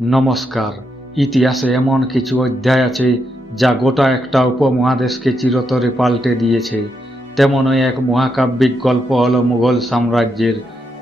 নমস্কার। ইতিহাসে এমন কিছু অধ্যায় আছে যা গোটা একটা উপমহাদেশকে চিরতরে পাল্টে দিয়েছে। তেমনই এক মহাকাব্যিক গল্প হল মুঘল সাম্রাজ্যের।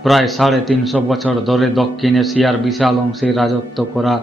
প্রায় সাড়ে তিনশো বছর ধরে দক্ষিণ এশিয়ার বিশাল অংশে রাজত্ব করা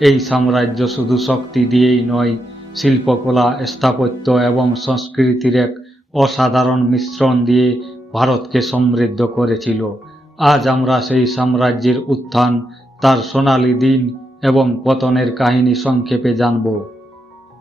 এই সাম্রাজ্য শুধু শক্তি দিয়েই নয়, শিল্পকলা, স্থাপত্য এবং সংস্কৃতির এক অসাধারণ মিশ্রণ দিয়ে ভারতকে সমৃদ্ধ করেছিল। আজ আমরা সেই সাম্রাজ্যের উত্থান তার সোনালি দিন এবং পতনের কাহিনী সংক্ষেপে জানব।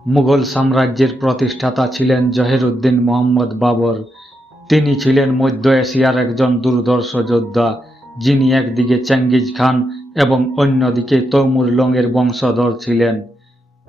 মুঘল সাম্রাজ্যের প্রতিষ্ঠাতা ছিলেন জহিরুদ্দিন মোহাম্মদ বাবর। তিনি ছিলেন মধ্য এশিয়ার একজন দুর্ধর্ষ যোদ্ধা, যিনি একদিকে চেঙ্গিজ খান এবং অন্যদিকে তৈমুর লংয়ের বংশধর ছিলেন।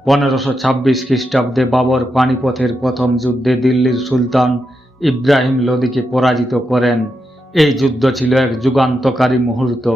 পনেরোশো ছাব্বিশ খ্রিস্টাব্দে বাবর পানিপথের প্রথম যুদ্ধে দিল্লির সুলতান ইব্রাহিম লোদিকে পরাজিত করেন। এই যুদ্ধ ছিল এক যুগান্তকারী মুহূর্ত।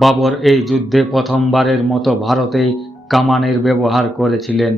বাবর এই যুদ্ধে প্রথমবারের মতো ভারতে কামানের ব্যবহার করেছিলেন,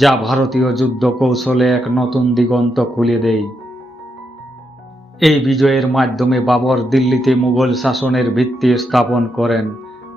যা ভারতীয় যুদ্ধ কৌশলে এক নতুন দিগন্ত খুলে দেয়। এই বিজয়ের মাধ্যমে বাবর দিল্লিতে মুঘল শাসনের ভিত্তি স্থাপন করেন।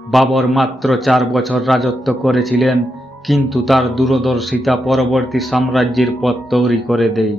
বাবর মাত্র চার বছর রাজত্ব করেছিলেন, কিন্তু তার দূরদর্শিতা পরবর্তী সাম্রাজ্যের পথ তৈরি করে দেয়।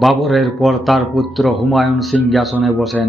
বাবরের পর তার পুত্র হুমায়ুন সিংহাসনে বসেন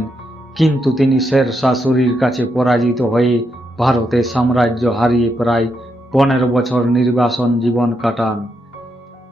কিন্তু তিনি শের শাশুড়ির কাছে পরাজিত হয়ে ভারতে সাম্রাজ্য হারিয়ে প্রায় পনেরো বছর নির্বাসন জীবন কাটান।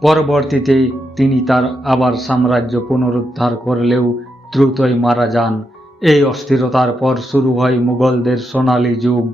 পরবর্তীতে তিনি তার আবার সাম্রাজ্য পুনরুদ্ধার করলেও দ্রুতই মারা যান। এই অস্থিরতার পর শুরু হয় মুঘলদের সোনালী যুগ।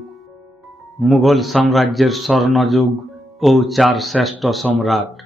মুঘল সাম্রাজ্যের স্বর্ণযুগ ও চার শ্রেষ্ঠ সম্রাট।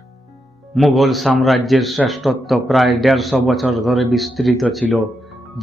মুঘল সাম্রাজ্যের শ্রেষ্ঠত্ব প্রায় দেড়শো বছর ধরে বিস্তৃত ছিল।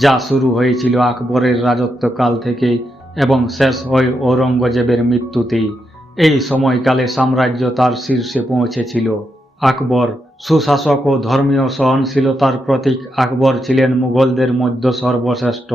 যা শুরু হয়েছিল আকবরের রাজত্বকাল থেকে এবং শেষ হয় ঔরঙ্গজেবের মৃত্যুতে এই সময়কালে সাম্রাজ্য তার শীর্ষে পৌঁছেছিল। আকবর সুশাসক ও ধর্মীয় সহনশীলতার প্রতীক আকবর ছিলেন মুঘলদের মধ্য সর্বশ্রেষ্ঠ।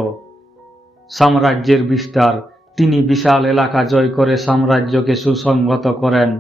সাম্রাজ্যের বিস্তার, তিনি বিশাল এলাকা জয় করে সাম্রাজ্যকে সুসংহত করেন।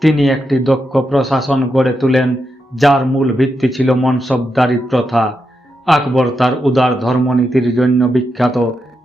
তিনি একটি দক্ষ প্রশাসন গড়ে তোলেন, যার মূল ভিত্তি ছিল মনসবদারি প্রথা। আকবর তার উদার ধর্মনীতির জন্য বিখ্যাত।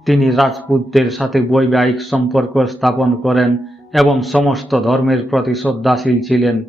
তিনি রাজপুতদের সাথে বৈবাহিক সম্পর্ক স্থাপন করেন এবং সমস্ত ধর্মের প্রতি শ্রদ্ধাশীল ছিলেন।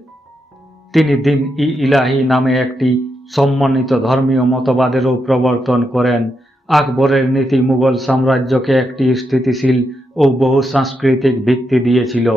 তিনি দিন ই ইলাহি নামে একটি সম্মানিত ধর্মীয় মতবাদেরও প্রবর্তন করেন। আকবরের নীতি মুঘল সাম্রাজ্যকে একটি স্থিতিশীল ও বহু সাংস্কৃতিক ভিত্তি দিয়েছিল।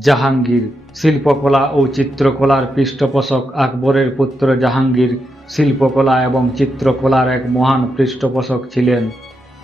জাহাঙ্গীর, শিল্পকলা ও চিত্রকলার পৃষ্ঠপোষক আকবরের পুত্র জাহাঙ্গীর, শিল্পকলা এবং চিত্রকলার এক মহান পৃষ্ঠপোষক ছিলেন।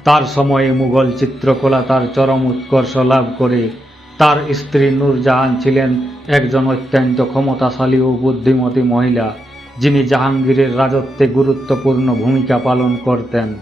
তার সময়ে মুঘল চিত্রকলা তার চরম উৎকর্ষ লাভ করে। তার স্ত্রী নূরজাহান ছিলেন একজন অত্যন্ত ক্ষমতাশালী ও বুদ্ধিমতী মহিলা, যিনি জাহাঙ্গীরের রাজত্বে গুরুত্বপূর্ণ ভূমিকা পালন করতেন।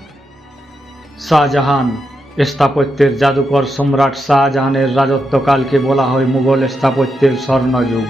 শাহজাহান স্থাপত্যের জাদুকর সম্রাট শাহজাহানের রাজত্বকালকে বলা হয় মুঘল স্থাপত্যের স্বর্ণযুগ।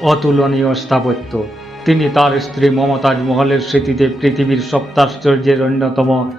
অতুলনীয় স্থাপত্য। তিনি তার স্ত্রী মমতাজ মহলের স্মৃতিতে পৃথিবীর সপ্তাশ্চর্যের অন্যতম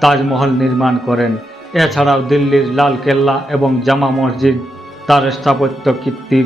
তাজমহল নির্মাণ করেন। এছাড়াও দিল্লির লাল কেল্লা এবং জামা মসজিদ তার স্থাপত্য কীর্তির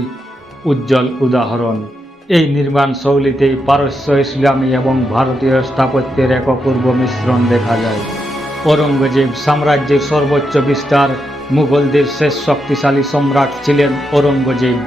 উজ্জ্বল উদাহরণ। এই নির্মাণ শৈলীতেই পারস্য ইসলামী এবং ভারতীয় স্থাপত্যের এক অপূর্ব মিশ্রণ দেখা যায়। ঔরঙ্গজেব সাম্রাজ্যের সর্বোচ্চ বিস্তার, মুঘলদের শেষ শক্তিশালী সম্রাট ছিলেন ঔরঙ্গজেব।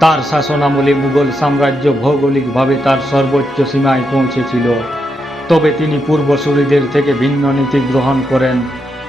তার শাসনামলে মুঘল সাম্রাজ্য ভৌগোলিকভাবে তার সর্বোচ্চ সীমায় পৌঁছেছিল। তবে তিনি পূর্বসূরিদের থেকে ভিন্ন নীতি গ্রহণ করেন।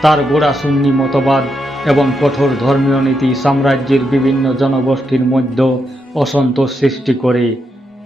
তার গোড়া সুন্নি মতবাদ এবং কঠোর ধর্মীয় নীতি সাম্রাজ্যের বিভিন্ন জনগোষ্ঠীর মধ্যে অসন্তোষ সৃষ্টি করে।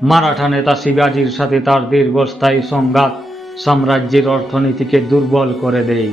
মারাঠা নেতা শিবাজির সাথে তার দীর্ঘস্থায়ী সংঘাত সাম্রাজ্যের অর্থনীতিকে দুর্বল করে দেয়।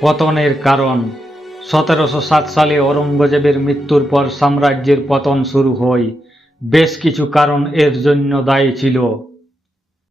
পতনের কারণ, সতেরোশো সাত সালে ঔরঙ্গজেবের মৃত্যুর পর সাম্রাজ্যের পতন শুরু হয়। বেশ কিছু কারণ এর জন্য দায়ী ছিল।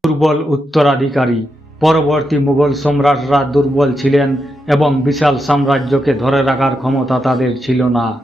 দুর্বল উত্তরাধিকারী, পরবর্তী মুঘল সম্রাটরা দুর্বল ছিলেন এবং বিশাল সাম্রাজ্যকে ধরে রাখার ক্ষমতা তাদের ছিল না।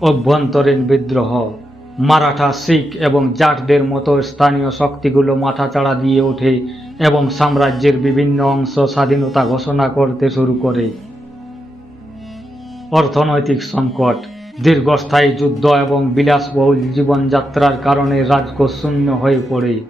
অভ্যন্তরীণ বিদ্রোহ, মারাঠা, শিখ এবং জাটদের মতো স্থানীয় শক্তিগুলো মাথাচাড়া দিয়ে ওঠে এবং সাম্রাজ্যের বিভিন্ন অংশ স্বাধীনতা ঘোষণা করতে শুরু করে। অর্থনৈতিক সংকট, দীর্ঘস্থায়ী যুদ্ধ এবং বিলাসবহুল জীবনযাত্রার কারণে রাজকোষ শূন্য হয়ে পড়ে।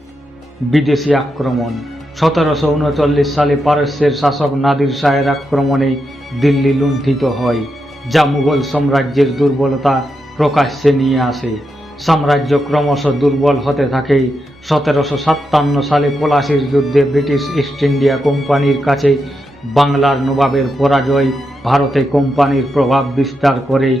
বিদেশি আক্রমণ, সতেরোশো উনচল্লিশ সালে পারস্যের শাসক নাদির শাহের আক্রমণে দিল্লি লুণ্ঠিত হয়, যা মুঘল সাম্রাজ্যের দুর্বলতা প্রকাশ্যে নিয়ে আসে। সাম্রাজ্য ক্রমশ দুর্বল হতে থাকে। সতেরোশো সাতান্ন সালে পলাশির যুদ্ধে ব্রিটিশ ইস্ট ইন্ডিয়া কোম্পানির কাছে বাংলার নবাবের পরাজয় ভারতে কোম্পানির প্রভাব বিস্তার করে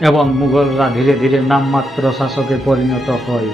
এবং মুঘলরা ধীরে ধীরে নামমাত্র শাসকে পরিণত হয়।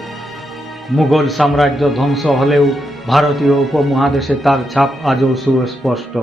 মুঘল সাম্রাজ্য ধ্বংস হলেও ভারতীয় উপমহাদেশে তার ছাপ আজও সুস্পষ্ট।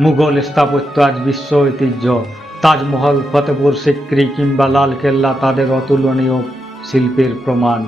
মুঘল স্থাপত্য আজ বিশ্ব ঐতিহ্য। তাজমহল, ফতেপুর, সিক্রি কিংবা লালকেল্লা তাদের অতুলনীয় শিল্পের প্রমাণ।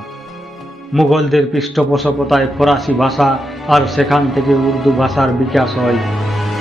মুঘলদের পৃষ্ঠপোষকতায় ফরাসি ভাষা আর সেখান থেকে উর্দু ভাষার বিকাশ হয়।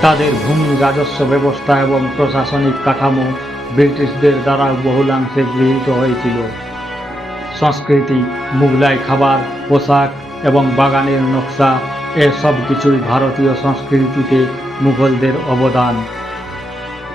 তাদের ভূমি, রাজস্ব ব্যবস্থা এবং প্রশাসনিক কাঠামো ব্রিটিশদের দ্বারা বহুলাংশে গৃহীত হয়েছিল। সংস্কৃতি, মুঘলাই খাবার, পোশাক এবং বাগানের নকশা এ সব কিছুই ভারতীয় সংস্কৃতিতে মুঘলদের অবদান।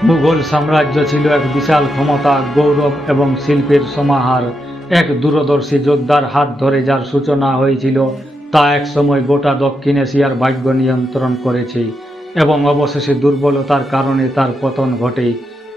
মুঘল সাম্রাজ্য ছিল এক বিশাল ক্ষমতা, গৌরব এবং শিল্পের সমাহার। এক দূরদর্শী যোদ্ধার হাত ধরে যার সূচনা হয়েছিল, তা এক সময় গোটা দক্ষিণ এশিয়ার ভাগ্য নিয়ন্ত্রণ করেছে এবং অবশেষে দুর্বলতার কারণে তার পতন ঘটে।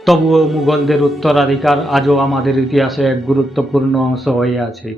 তবুও মুঘলদের উত্তরাধিকার আজও আমাদের ইতিহাসে এক গুরুত্বপূর্ণ অংশ হয়ে আছে।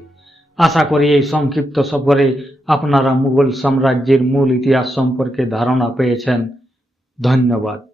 আশা করি এই সংক্ষিপ্ত সফরে আপনারা মুঘল সাম্রাজ্যের মূল ইতিহাস সম্পর্কে ধারণা পেয়েছেন। ধন্যবাদ।